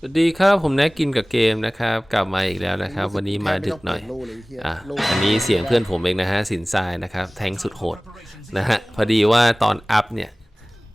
สวัสดีครับผมแนกกินกับเกมนะครับ กลับมาอีกแล้วนะครับ วันนี้มาดึกหน่อยโล่เลยเฮียอะโล่อันนี้เสียงเพื่อนผมเองนะฮะสินทรายนะครับ แทงสุดโหดนะฮะพอดีว่าตอนอัพเนี่ย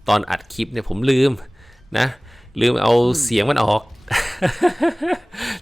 ตอนอัดคลิปเนี่ยผมลืมนะลืมเอาเสียงมันออก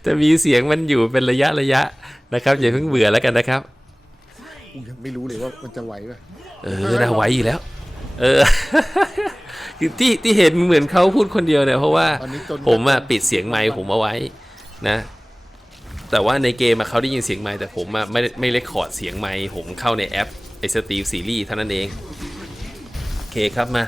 จะมีเสียงมันอยู่เป็นระยะระยะนะครับอย่าเพิ่งเบื่อแล้วกันนะครับกูยังไม่รู้เลยว่ามันจะไหวป่ะเออน่าไหวอยู่แล้ว เออ คือที่ที่เห็นเหมือนเขาพูดคนเดียวเนี่ยเพราะว่าตอนนี้จนผมอะปิดเสียงไมค์ผมเอาไว้นะ แต่ว่าในเกมอะเขาได้ยินเสียงไมค์แต่ผมอะไม่ได้ไม่เลคคอร์ดเสียงไมค์ผมเข้าในแอปไอสตีลซีรีส์เท่านั้นเอง โอเคครับมา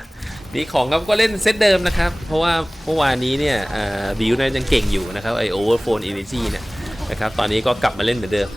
นี่ของครับก็เล่นเซตเดิมนะครับ เพราะว่าเมื่อวานนี้เนี่ยอ่าบิวน่ายังเก่งอยู่นะครับไอโอเวอร์โฟนเอเนจีเนี่ยนะครับตอนนี้ก็กลับมาเล่นเหมือนเดิม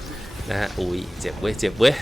นะฮะอุ้ยเจ็บเว้ยเจ็บเว้ย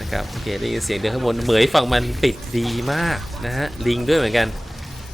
นะครับโอเคได้ยินเสียงเดินข้างบนเหมยฝั่งมันปิดดีมากนะฮะลิงด้วยเหมือนกัน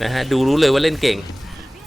นะฮะดูรู้เลยว่าเล่นเก่ง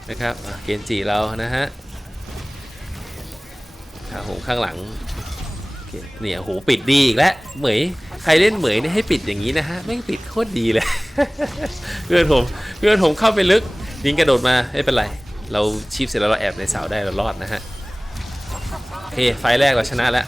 นะครับเกนจิเรานะฮะขาโหข้างหลังเนี่ยโหปิดดีอีกแล้วเหมยใครเล่นเหมยเนี่ยให้ปิดอย่างนี้นะฮะไม่งปิดโคตรดีเลยเพื่อนผมเพื่อนผมเข้าไปลึกลิงกระโดดมาไม่เป็นไร เราชีพเสร็จแล้วเราแอบในเสาได้เรารอดนะฮะโอเคไฟแรกเราชนะแล้ว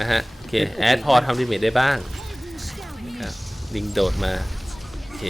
นะฮะ เคแอดพอทำดีเมจได้บ้างครับลิงโดดมา โอเค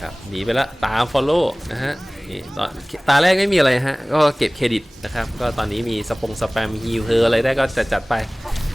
ครับหนีไปละตาม follow นะฮะนี่ตอนตาแรกไม่มีอะไรฮะ ก็เก็บเครดิตนะครับ ก็ตอนนี้มีสปงสแปมฮิลเฮออะไรได้ก็จัดจัดไป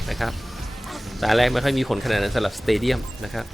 นะครับ ตาแรกไม่ค่อยมีผลขนาดนั้นสำหรับสเตเดียมนะครับ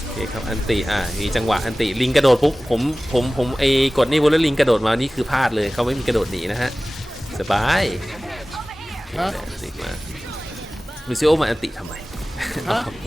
โอเคครับอันติอ่ามีจังหวะอันติลิงกระโดดปุ๊บผมผมผมไอ้กดนี่บนแล้วลิงกระโดดมานี่คือพลาดเลยเขาไม่มีกระโดดหนีนะฮะสบาย ฮะอันติมาลูซิโอมาอันติทำไม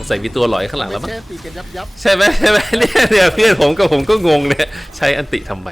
ใส่มีตัวหลอยข้างหลังแล้วมั้ง ไม่ใช่ตีกันยับยับใช่ไหมใช่ไหมเนี่ยเนี่ยเพื่อนผมกับผมก็งงเนี่ยใช้อันติทำไม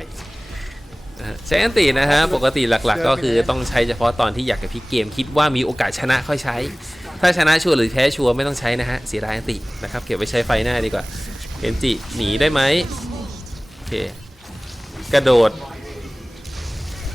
นะฮะใช้อันตินะฮะปกติหลักๆ ก็คือต้องใช้เฉพาะตอนที่อยากจะพลิกเกมคิดว่ามีโอกาสชนะค่อยใช้ ถ้าชนะชัวร์หรือแพ้ชัวร์ไม่ต้องใช้นะฮะเสียดายอันตินะครับเก็บไว้ใช้ไฟหน้าดีกว่าเคนจิหนีได้ไหมโอเคกระโดด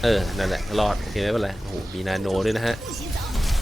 เออ นั่นแหละ รอด โอเค ไม่เป็นไร โอ้โห มีนาโนด้วยนะฮะ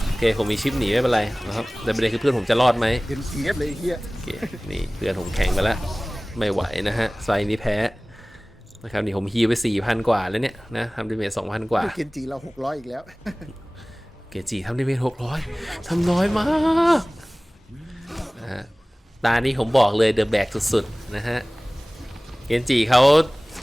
โอเค ผมมีชิปหนีไม่เป็นไรนะครับ แต่ประเด็นคือเพื่อนผมจะรอดไหมเห็นเสียบเลยไอ้เฮียโอเค นี่เพื่อนผมแข่งไปแล้ว ไม่ไหวนะฮะ ไซนี้แพ้ นะครับนี่ผมฮีไปสี่พันกว่าแล้วเนี่ยนะทำดาเมจสองพันกว่า เคนจิเราหกร้อยอีกแล้ว เกจิทำดาเมจหกร้อยทำน้อยมากนะฮะตานี้ผมบอกเลยเดอะแบกสุดๆนะฮะ เกนจิเขา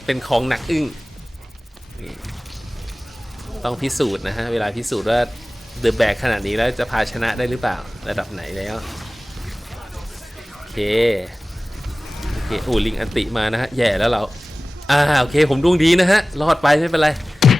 เป็นของหนักอึ้งนี่ ต้องพิสูจน์นะฮะ เวลาพิสูจน์ว่าเดอะแบกขนาดนี้แล้วจะพาชนะได้หรือเปล่า ระดับไหนแล้ว โอเค โอเคโอ้ลิงอันติมานะฮะ แย่แล้วเรา อ่า โอเค ผมดวงดีนะฮะ รอดไปไม่เป็นไร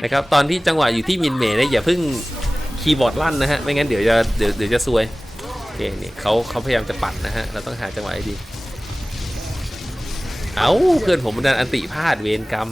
นะครับ ตอนที่จังหวะอยู่ที่มินเมย์นะอย่าเพิ่งคีย์บอร์ดลั่นนะฮะ ไม่งั้นเดี๋ยวจะเดี๋ยวเดี๋ยวจะซวย โอเค นี่เขาเขาพยายามจะปัดนะฮะ เราต้องหาจังหวะให้ดี เอาเพื่อนผมมันดันอันติพลาดเวรกรรม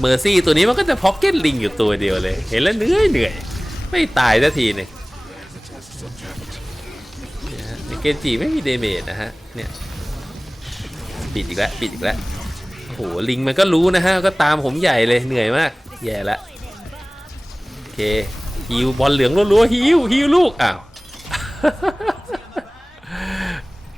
เมอร์ซี่ตัวนี้มันก็จะพ็อกเก็ตลิงอยู่ตัวเดียวเลย เห็นแล้วเหนื่อยเหนื่อยไม่ตายสักทีเนี่ยเกนจิไม่มีเดเมจนะฮะเนี่ยปิดอีกแล้วปิดอีกแล้วโอ้โหลิงมันก็รู้นะฮะก็ตามผมใหญ่เลยเหนื่อยมาก แย่ละโอเคฮิวบอลเหลืองรัวๆฮิวฮิวลูกอ้าว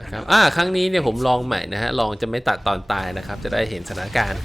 นะครับอ่าครั้งนี้เนี่ยผมลองใหม่นะฮะลองจะไม่ตัดตอนตายนะครับ จะได้เห็นสถานการณ์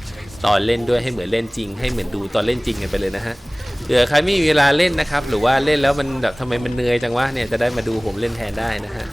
ตอนเล่นด้วยให้เหมือนเล่นจริง ให้เหมือนดูตอนเล่นจริงกันไปเลยนะฮะเผื่อใครไม่มีเวลาเล่นนะครับ หรือว่าเล่นแล้วมันแบบทำไมมันเหนื่อยจังวะเนี่ยจะได้มาดูผมเล่นแทนได้นะฮะ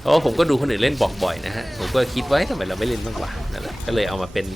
เพราะว่าผมก็ดูคนอื่นเล่นบอกบ่อยนะฮะผมก็คิดไว้ทำไมเราไม่เล่นบ้างวะนั่นแหละก็เลยเอามาเป็น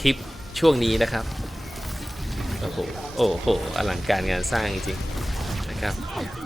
คลิปช่วงนี้นะครับโอ้โหโอ้โหอลังการงานสร้างจริง นะครับ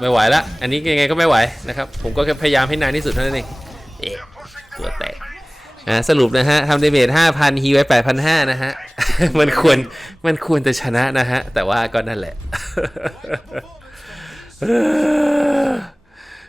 ไม่ไหวละอันนี้ยังไงก็ไม่ไหวนะครับผมก็แค่พยายามให้นานที่สุดเท่านั้นเองเอ๊ะตัวแตกอ่าสรุปนะฮะทำเดเมจห้าพันฮีไว้แปดพันห้านะฮะมันควรมันควรจะชนะนะฮะแต่ว่าก็นั่นแหละ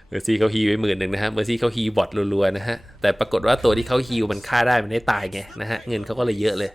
เมอร์ซี่เขาฮีไว้หมื่นหนึ่งนะฮะเมอร์ซี่เขาฮีบอทรัวๆนะฮะแต่ปรากฏว่าตัวที่เขาฮีมันฆ่าได้มันได้ตายไงนะฮะเงินเขาก็เลยเยอะเลย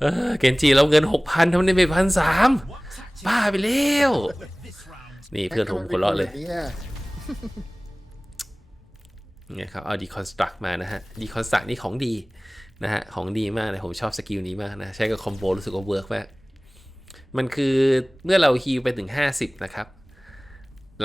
เออเกนจิเราเงินหกพันทำเดเมจพันสามบ้าไปแล้ว นี่เพื่อนผมคนเลาะเลยนี่เนี่ยครับเอา deconstruct มานะฮะ deconstruct นี่ของดีนะฮะของดีมากเลยผมชอบสกิลนี้มากนะ ใช้กับคอมโบรู้สึกว่าเวิร์กมากมันคือเมื่อเราฮีลไปถึง 50 นะครับ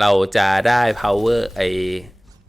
เราจะได้ power ไอ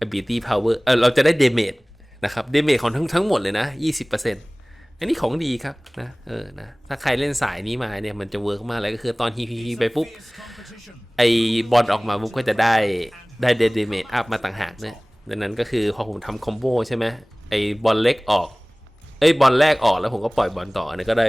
ability power เออเราจะได้ damage นะครับ damage ของทั้งทั้งหมดเลยนะ 20%อันนี้ของดีครับนะเออนะถ้าใครเล่นสายนี้มาเนี่ยมันจะเวิร์กมากเลยก็คือตอนฮีฮีไปปุ๊บ ไอบอลออกมาปุ๊บก็จะได้ได้เดเมจอัพมาต่างหากเนี่ยดังนั้นก็คือพอผมทำคอมโบใช่ไหมไอบอลเล็กออกเอ้ยบอลแรกออกแล้วผมก็ปล่อยบอลต่ออันนี้ก็ได้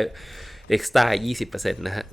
เอ็กซ์ตร้า20%นะฮะ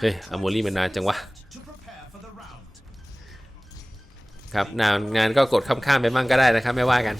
เฮ้ยอโมลี่มันนานจังวะครับงานงานก็กดข้ามๆไปบ้างก็ได้นะครับไม่ว่ากัน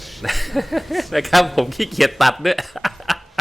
นะครับผมขี้เกียจตัดด้วย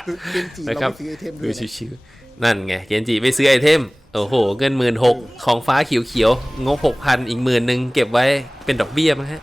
คือเกมจีนะเราครับไม่ซื้อไอเทมด้ดูวยนะชิวๆ นั่นไงเกนจิไปซื้อไอเทม โอ้โห เงินหมื่นหกของฟ้าเขียวๆงบหกพันอีกหมื่นหนึ่งเก็บไว้เป็นดอกเบี้ยมั้งฮะ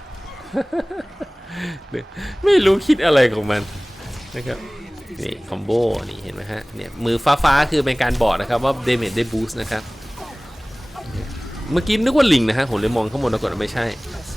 ไม่รู้คิดอะไรของมันนะครับนี่คอมโบนี่เห็นไหมฮะเนี่ยมือฟ้าๆคือเป็นการบอกนะครับว่าเดเมจได้บูสต์นะครับ เมื่อกี้นึกว่าลิงนะฮะผมเลยมองข้างบนปรากฏว่าไม่ใช่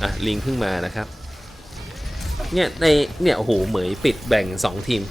อะลิงเพิ่งมานะครับ เนี่ยในเนี่ยโอ้โหเหมยปิดแบ่ง 2 ทีม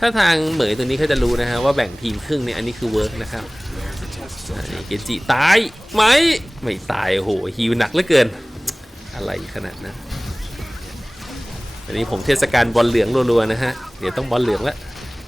ถ้าทางเหมยตัวนี้เขาจะรู้นะฮะว่าแบ่งทีมครึ่งเนี่ยอันนี้คือเวิร์กนะครับอันนี้เกจิตายไหมไม่ตายโอ้โหฮิวหนักเหลือเกิน อะไรขนาดนั้อันนี้ผมเทศกาลบอลเหลืองรัวๆนะฮะเดี๋ยวต้องบอลเหลืองละ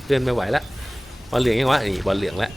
เพื่อนไม่ไหวละบอลเหลืองยังวะนี่บอลเหลืองละ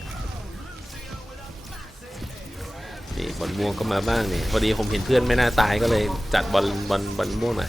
นี่บอลม่วงก็มาบ้างนี่พอดีผมเห็นเพื่อนไม่น่าตายก็เลยจัดบอลบอลบอลม่วงมา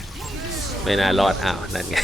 ไม่น่ารอดอ้าวนั่นไง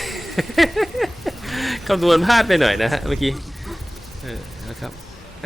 คำนวณพลาดไปหน่อยนะฮะเมื่อกี้เออนะครับ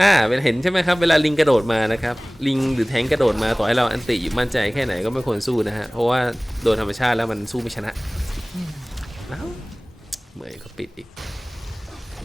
อ่าเป็นเห็นใช่ไหมครับเวลาลิงกระโดดมานะครับลิงหรือแทงกระโดดมาต่อให้เราอันติอยู่มั่นใจแค่ไหนก็ไม่ควรสู้นะฮะเพราะว่าโดยธรรมชาติแล้วมันสู้ไม่ชนะเอ้าเหมยเขาปิดอีก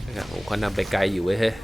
นะครับผมเขานำไปไกลอยู่เว้ยเฮ้ย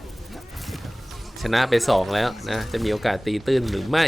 ชนะไป 2 แล้วนะจะมีโอกาสตีตื้นหรือไม่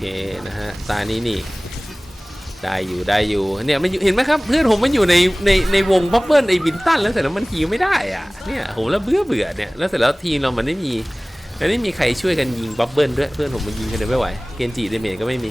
เคนะฮะตานี้นี่ ได้อยู่ได้อยู่เนี่ยมันเห็นไหมครับเพื่อนผมมันอยู่ในในในวงบับเบิ้ลไอ้วินตันแล้วเสร็จแล้วมันฮิวไม่ได้อะเนี่ยผมแล้วเบื่อเบื่อเนี่ยแล้วเสร็จแล้วทีมเรามันไม่มีมันไม่มีใครช่วยกันยิงบับเบิ้ลด้วยเพื่อนผมมันยิงกันไม่ไหวเกนจิเดเมจก็ไม่มี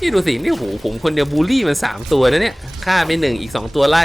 นี่ดูสินี่โหผมคนเดียวบูลลี่มันสามตัวนะเนี่ยฆ่าไปหนึ่งอีกสองตัวไล่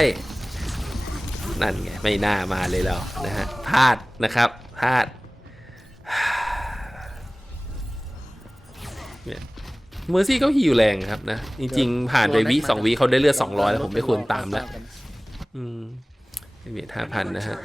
นั่นไงไม่น่ามาเลยเรานะฮะพลาดนะครับพลาด เมอร์ซี่เขาฮิวแรงครับนะ จริงๆ ผ่านไปวิสองวิเขาได้เลือด200แล้วผมไม่ควรตามแล้ว อืมเดเมจห้าพันนะฮะ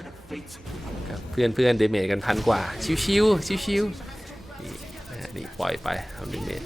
ครับเพื่อนเพื่อนๆเดเมจกันพันกว่า ชิวๆชิวๆนี่นะฮะนี่ปล่อยไปทำเดเมจ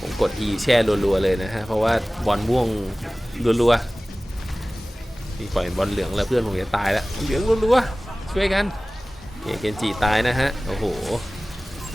ผมกด E แช่รัวๆเลยนะฮะ เพราะว่าบอลม่วงรัวๆนี่ปล่อยบอลเหลืองแล้วเพื่อนผมจะตายแล้วเหลืองรัวๆช่วยกันเกเกนจิตายนะฮะ โอ้โห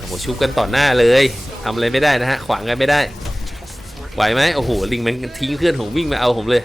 โอ้โหชุบกันต่อหน้าเลยทำอะไรไม่ได้นะฮะขวางกันไม่ได้ ไหวไหมโอ้โหลิงมันทิ้งเพื่อนผมวิ่งมาเอาผมเลย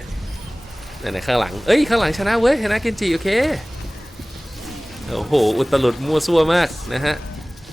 นั่นนะข้างหลังเอ้ยข้างหลังชนะเว้ยชนะเกนจิโอเคโอ้โหอุตลุดมั่วซั่วมากนะฮะ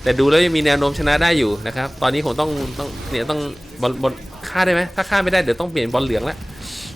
แต่ดูแล้วยังมีแนวโน้มชนะได้อยู่นะครับตอนนี้ผมต้องต้องเนี่ยต้องบอลบอลฆ่าได้ไหมถ้าฆ่าไม่ได้เดี๋ยวต้องเปลี่ยนบอลเหลืองละ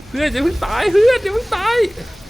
เพื่อนอย่าเพิ่งตายเพื่อนอย่าเพิ่งตาย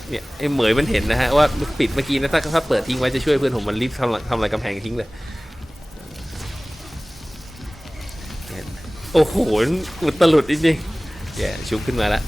เนี่ยไอ้เหมยมันเห็นนะฮะว่าปิดเมื่อกี้นะถ้าถ้าเปิดทิ้งไว้จะช่วยเพื่อนผมมันรีบทำทำลายกำแพงทิ้งเลย โอ้โห อุดตลุดจริงๆแย่ชุบขึ้นมาแล้ว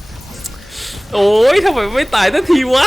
โอ้ยทำไมไม่ตายทันทีวะ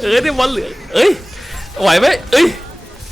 เออเนี่ยบอลเหลืองเอ้ย ไหวไหมเอ้ย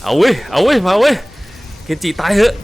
เอาเว้ย เอาเว้ย มาเว้ย เคนจิตายเหอะ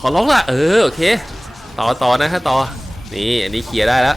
ขอร้องละ เออ โอเค ต่อต่อนะฮะต่อ นี่ อันนี้เคลียร์ได้แล้ว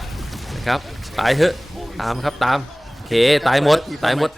นะครับ ตายเหอะ ตามครับ ตาม โอเค ตายหมด ตายหมด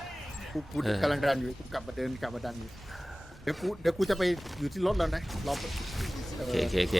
กูกูเออกำลังดันอยู่กูกลับมาเดินกลับมาดันอยู่ เดี๋ยวกูเดี๋ยวกูจะไปอยู่ที่รถแล้วนะรอเอโออเคโอเคโอเค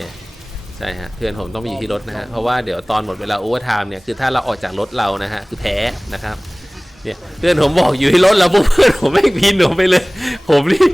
ใช่ฮะเพื่อนผมต้องไปอยู่ที่รถนะฮะเพราะว่าเดี๋ยวตอนหมดเวลาโอเวอร์ไทม์เนี่ยคือถ้าเราออกจากรถเรานะฮะคือแพ้นะครับเนี่ยเพื่อนผมบอกอยู่ที่รถแล้วพวกเพื่อนผมไม่งพินผมไปเลย ผมนี่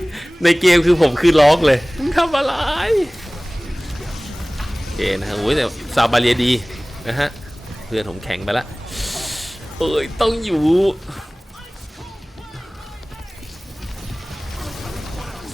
ในเกมคือผมคือล็อกเลยมึงทำอะไรโอเคนะฮะโอ้ยแต่ซาบาเลียดีนะฮะเพื่อนผมแข็งไปละเอ้ยต้องอยู่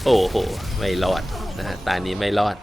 โอ้โหไม่รอดนะฮะตานี้ไม่รอด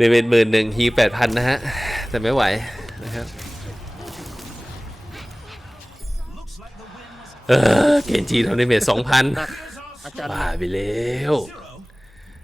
เดเมจหมื่นหนึ่งฮีแปดพันนะฮะ แต่ไม่ไหวนะครับเออเกนจีทำเดเมจสองพันอาการหบ้านักไปแล้ว Zero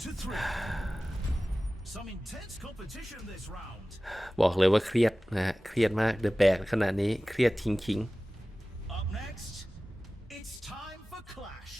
to three. Some intense competition this round. บอกเลยว่าเครียดนะฮะ เครียดมากเดอะแบกขนาดนี้เครียดทิ้งคิง Up next, it's time for Clash.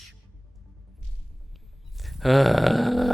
เอ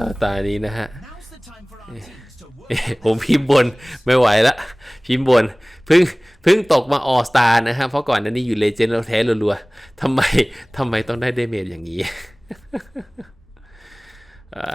อตานี้นะฮะ ผมพิมพ์บนไม่ไหวละ พิมพ์บนเพิ่งเพิ่งตกมาออสตานะฮะเพราะก่อนนั้นนี้อยู่เลเจนด์เราแท้รัวๆทำไมทำไมต้องได้เดเมจอย่างนี้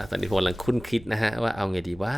ตอนนี้ผมกำลังคุ้นคิดนะฮะ ว่าเอาไงดีว่า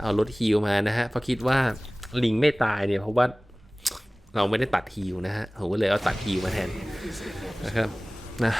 เอารถฮิลมานะฮะเพราะคิดว่าลิงไม่ตายเนี่ยเพราะว่าเราไม่ได้ตัดฮิลนะฮะผมก็เลยเอาตัดฮิลมาแทนนะครับนะ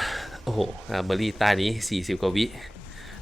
โอ้โหเบอร์รี่ตานี้ 40 กว่าวิ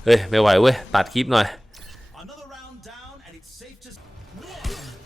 เฮ้ย ไม่ไหวเว้ย ตัดคลิปหน่อย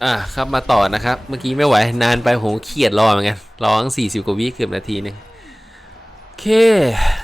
อะครับมาต่อนะครับ เมื่อกี้ไม่ไหวนานไปผมเครียดรอเหมือนกันรอตั้งสี่สิบกว่าวิเกือบนาทีหนึงโอเค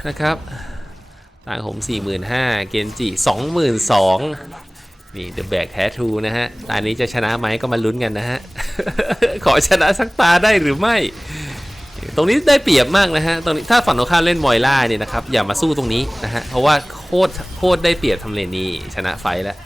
นะครับต่างผมสี่หมื่นห้าเกนจิสองหมื่นสองนี่เดอะแบกแท้ทูนะฮะ ตานี้จะชนะไหมก็มาลุ้นกันนะฮะ ขอชนะสักตาได้หรือไม่ ตรงนี้ได้เปรียบมากนะฮะ ตรงนี้ถ้าฝั่งตรงข้ามเล่นมอยล่าเนี่ยนะครับ อย่ามาสู้ตรงนี้นะฮะ เพราะว่าโคตรโคตรได้เปรียบทำเลนี้ชนะไฟท์แล้ว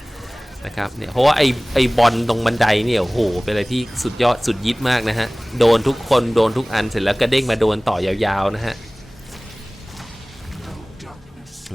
นะครับเนี่ยเพราะว่าไอไอบอลตรงบันไดเนี่ยโอ้โหเป็นอะไรที่สุดยอดสุดยิดมากนะฮะโดนทุกคนโดนทุกอันเสร็จแล้วก็เด้งมาโดนต่อยาวๆนะฮะ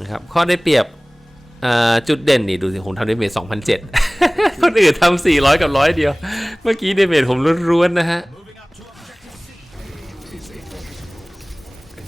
นะครับข้อได้เปรียบจุดเด่นนี่ดูสิผมทำได้เมท2,007คนอื่นทำสี่ร้อยกับร้อยเดียว เมื่อกี้ได้เมทผมล้วนๆนะฮะ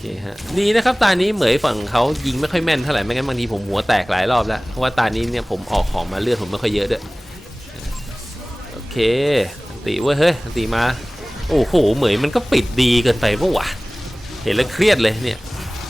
เคฮะดีนะครับตานี้เหมยฝั่งเขายิงไม่ค่อยแม่นเท่าไหร่ไม่งั้นบางทีผมหัวแตกหลายรอบแล้วเพราะว่าตานี้เนี่ยผมออกของมาเลือดผมไม่ค่อยเยอะด้วยโอเคอันติเว้ยเฮ้ยอันติมา โอ้โหเหมยมันก็ปิดดีเกินไปปะวะเห็นแล้วเครียดเลยเนี่ย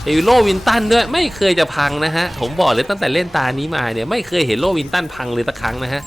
ไอโลวินตันด้วยไม่เคยจะพังนะฮะผมบอกเลยตั้งแต่เล่นตานี้มาเนี่ยไม่เคยเห็นโลวินตันพังเลยสักครั้งนะฮะ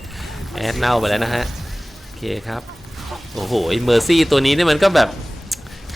แอดเน่าไปแล้วนะฮะโอเคครับโอ้โหเมอร์ซี่ตัวนี้เนี่ยมันก็แบบ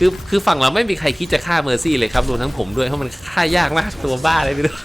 คือคือฝั่งเราไม่มีใครคิดจะฆ่าเมอร์ซี่เลยครับรวมทั้งผมด้วยเพราะมันฆ่ายากมากตัวบ้าเลยไม่รู้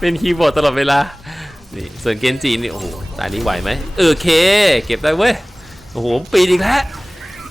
เป็นคีย์บอร์ดตลอดเวลานี่ส่วนเกนจีนี่โอ้โหตานี้ไหวไหมเออเค เก็บได้เว้ยโอ้โหปิดอีกแล้ว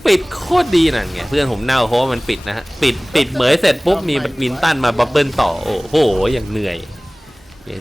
ปิดโคตรดีนั่นไงเพื่อนผมเน่าเพราะว่ามันปิดนะฮะปิดปิดเหมยเสร็จปุ๊บมีมินตันมาบับเบิลต่อโอ้โหอย่างเหนื่อย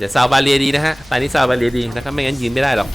แต่ซาวบาเลียดีนะฮะตานี้ซาวบาเลียดีนะครับไม่งั้นยืนไม่ได้หรอก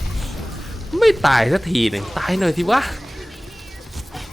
ไม่ตายสักทีหนึ่งตายหน่อยทีวะ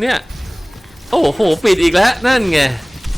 เนี่ย โอ้โหปิดอีกแล้วนั่นไง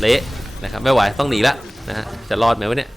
เละนะครับไม่ไหวต้องหนีละนะฮะจะรอดไหมวะเนี่ย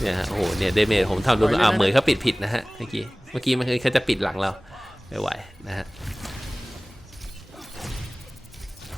เนี่ยฮะโอ้โหเนี่ยเดเมจผมทำดูอ่าเหมยเขาปิดผิดนะฮะเมื่อกี้เมื่อกี้มันคือเขาจะปิดหลังเราไม่ไหวนะฮะ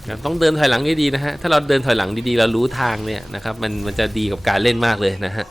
งั้นต้องเดินถอยหลังดีๆนะฮะถ้าเราเดินถอยหลังดีๆเรารู้ทางเนี่ยนะครับมันมันจะดีกับการเล่นมากเลยนะฮะ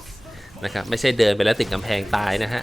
นะครับไม่ใช่เดินไปแล้วติดกำแพงตายนะฮะ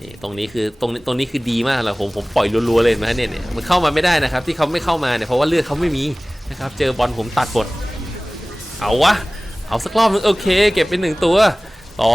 นี่ตรงนี้คือตรงนี้ตรงนี้คือดีมากเลยผมผมปล่อยรัวๆเลยนไหมเนี่ยเนี่ยมันเข้ามาไม่ได้นะครับ ที่เขาไม่เข้ามาเนี่ยเพราะว่าเลือดเขาไม่มีนะครับ เจอบอลผมตัดหมดเอาวะเอาสักรอบนึงโอเค เก็บเป็นหนึ่งตัวต่อ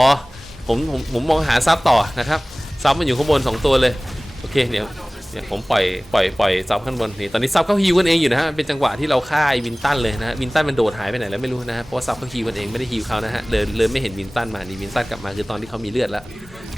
ผมผมผมมองหาซับต่อนะครับซับมันอยู่ข้างบนสองตัวเลยโอเคเนี่ยเนี่ยผมปล่อยปล่อยปล่อยซับข้างบนนี่ตอนนี้ซับเขาฮิวกันเองอยู่นะฮะเป็นจังหวะที่เราฆ่าไอ้วินตันเลยนะฮะวินตันมันโดดหายไปไหนแล้วไม่รู้นะฮะเพราะว่าซับเขาฮิวกันเองไม่ได้ฮิวเขานะฮะเลยเลยไม่เห็นวินตันมานี่วินตันกลับมาคือตอนที่เขามีเลือดแล้ว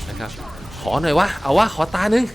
นะครับ ขอหน่อยวะ เอาวะ ขอตาหนึ่ง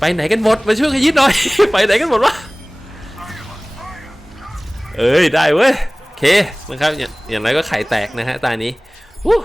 ไปไหนกันหมด มาช่วยขยิบหน่อย ไปไหนกันหมดวะ เอ้ย ได้เว้ย โอเคนะครับ อย่างอย่างไรก็ไข่แตกนะฮะ ตานี้วู้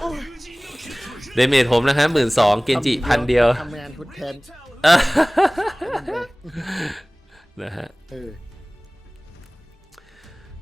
เดเมจผมนะฮะหมื่นสองเกนจิพันเดียวทำงานทดแทนเออนะฮะเออ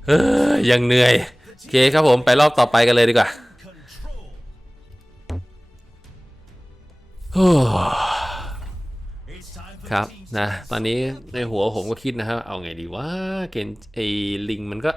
เฮ้ยยังเหนื่อย โอเคครับผมไปรอบต่อไปกันเลยดีกว่า ครับนะตอนนี้ในหัวผมก็คิดนะครับเอาไงดีว่าเกนไอลิงมันก็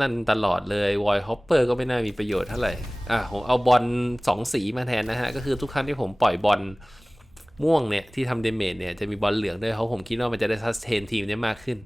นั่นตลอดเลยวอยฮอปเปอร์ก็ไม่น่ามีประโยชน์เท่าไหร่อะผมเอาบอลสองสีมาแทนนะฮะ ก็คือทุกครั้งที่ผมปล่อยบอลม่วงเนี่ย ที่ทำเดเมจเนี่ย จะมีบอลเหลืองด้วยเพราะผมคิดว่ามันจะได้ซัสเทนทีมได้มากขึ้น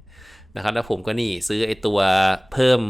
นะครับ แล้วผมก็นี่ซื้อไอตัวเพิ่ม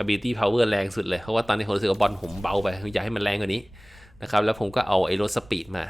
ability power แรงสุดเลย เพราะว่าตอนนี้ผมรู้สึกว่าบอลผมเบาไปอยากให้มันแรงกว่านี้ นะครับแล้วผมก็เอาไอ้รถสปีดมา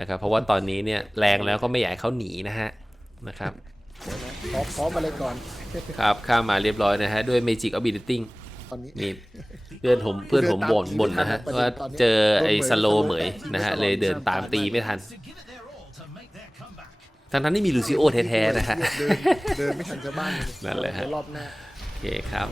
นะครับเพราะว่าตอนนี้เนี่ยแรงแล้วก็ไม่อยากให้เขาหนีนะฮะนะครับเดี๋ยวนะขอขอมาเลยก่อนครับข้ามมาเรียบร้อยนะฮะด้วย Magic Ability ตอนนี้นี่เพื่อนผมเพื่อนผมบ่นบ่นนะฮะว่าเจอไอ้สโลเหมยนะฮะเลยเดินตามตีไม่ทัน to give it their all to make their comeback. ทั้งนั้นที่มีลูซิโอแท้ๆนะฮะเดินเดินไม่ทันชาวบ้านเลยนั่นแหละฮะเดี๋ยวรอบหน้าโอเคครับ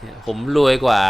เนี่ยผมรวยกว่า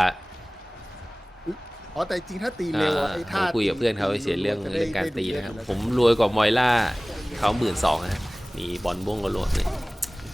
อ๋อแต่จริงถ้าตีเร็วอะอ่าไอ้ผท่ามคุยกับเพื่อนเขาเฉยๆเรื่องจะได้เรื่องการตีได้นะครับดูเลือดผมรวยกว่ามอยล่าเขาหมื่นสองฮะนี่บอลม่วงก็รวดนี่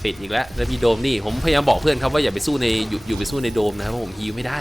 ปิดอีกแล้วแล้วมีโดมนี่ผมพยายามบอกเพื่อนครับว่าอย่าไปสู้ในอยู่อยู่ไปสู้ในโดมนะครับเพราะผมฮิวไม่ได้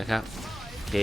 นะครับโอเค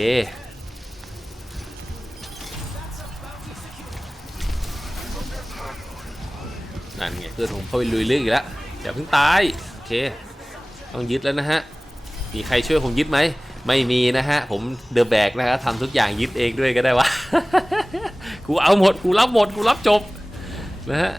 นั่นไงเพื่อนผมเข้าไปลุยเรื่องอีกแล้วอย่าเพิ่งตายโอเคต้องยึดแล้วนะฮะมีใครช่วยผมยึดไหม ไม่มีนะฮะ ผมเดอะแบกนะฮะทำทุกอย่างยึดเองด้วยก็ได้วะ กูเอาหมด กูรับหมด กูรับจบนะฮะ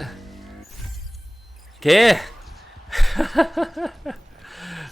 โอเค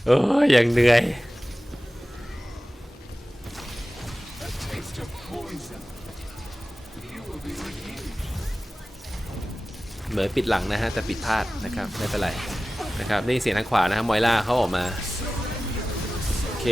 โอ้ยยังเหนื่อยเหมือนปิดหลังนะฮะแต่ปิดพลาดนะครับไม่เป็นไรนะครับนี่เสียงทางขวานะฮะมอยล่าเขาออกมา เค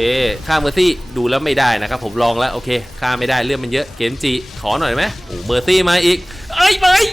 ฆ่าเมอร์ซี่ดูแล้วไม่ได้นะครับผมลองแล้วโอเคฆ่าไม่ได้เลือดมันเยอะเกมจีขอหน่อยไหมโอ้เมอร์ซี่มาอีกเอ้ยเบย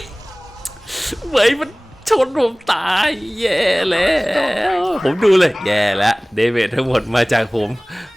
เบยมันชนผมตายแย่แล้วผมดูเลยแย่แล้วเดเมจทั้งหมดมาจากผม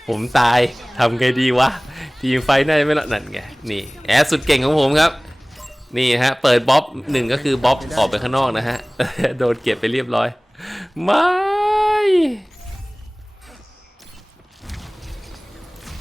ผมตายทำไงดีวะทีมไฟได้ไหมล่ะนั่นไงนี่แอดสุดเก่งของผมครับนี่ฮะเปิดบ๊อบหนึ่งก็คือบ๊อบออกไปข้างนอกนะฮะโดนเก็บไปเรียบร้อยไม่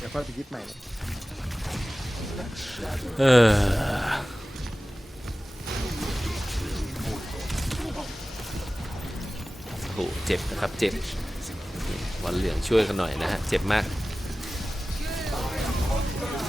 ดี๋ยวค่อยไปยึดใหม่เลยเออโหเจ็บนะครับเจ็บวันเหลืองช่วยกันหน่อยนะฮะ เจ็บมาก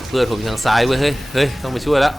เพื่อนผมทางซ้ายเว้ยเฮ้ยเฮ้ยต้องไปช่วยแล้ว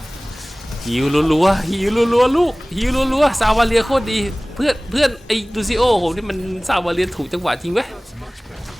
หิวรัวๆหิวรัวๆลูกหิวรัวๆซาวาเลียโคตรดี เพื่อนเพื่อนไอ้ดูซิโอผมนี่มันซาวาเลียถูกจังหวะจริงเว้ย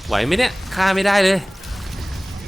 ไหวไหมเนี่ยฆ่าไม่ได้เลย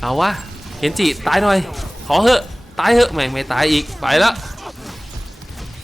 เอาวะเคนจิตายหน่อย ขอเหอะ ตายเหอะแม่งไม่ตายอีก ไปแล้ว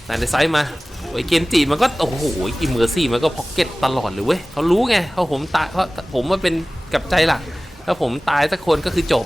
นายได้ไซส์มาไอ้เกนจิมันก็โอ้โหอิมเมอร์ซี่มันก็พ็อกเก็ตตลอดเลยเว้ยเขารู้ไงเขาผมตายเพราะผมมาเป็นกับใจหลักถ้าผมตายสักคนก็คือจบ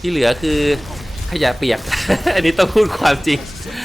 ที่เหลือคือขยะเปียก อันนี้ต้องพูดความจริง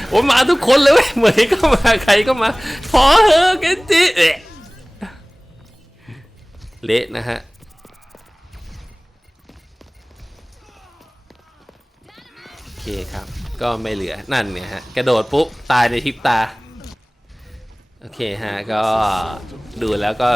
โอ้มาทุกคนเลยเว้ยเหมยก็มาใครก็มาพอเหอะเกนจิเละนะฮะ โอ เคครับ ก็ไม่เหลือนั่นเนี่ยฮะ กระโดดปุ๊บ ตายในพริบตา โอเคฮะ ก็ดูแล้วก็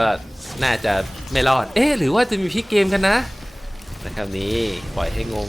น่าจะไม่รอด เอ๊ะหรือว่าจะมีพลิกเกมกันนะ นะครับนี้ปล่อยให้งง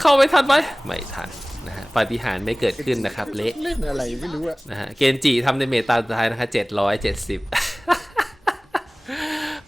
เข้าไปทันไหมไม่ทันนะฮะปาฏิหาริย์ไม่เกิดขึ้นนะครับ เละเล่นอะไรไม่รู้อะนะฮะเกนจิทำในเมตาสุดท้ายนะคะเจ็ดร้อยเจ็ดสิบ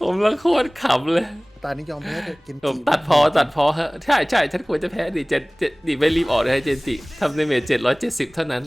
ผมละโคตรขำเลย ตานี้ยอมแพ้เถอะกินผมตัดพอตัดพอฮะใช่ใช่ฉันควรจะแพ้ดิเจนเจนดิไม่รีบออกเลยฮะเจนจิทำในเมจเจ็ดร้อยเจ็ดสิบเท่านั้น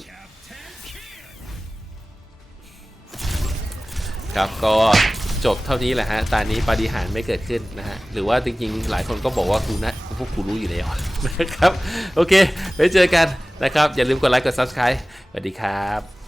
ครับก็จบเท่านี้แหละฮะตอนนี้ปาฏิหาริย์ไม่เกิดขึ้นนะฮะ หรือว่าจริงๆ หลายคนก็บอกว่ากูนะพวกกูรู้อยู่แล้วนะครับ โอเคไว้เจอกันนะครับ อย่าลืมกดไลค์กด subscribe สวัสดีครับ